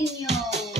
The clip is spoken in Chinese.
哎呦